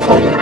Thank you.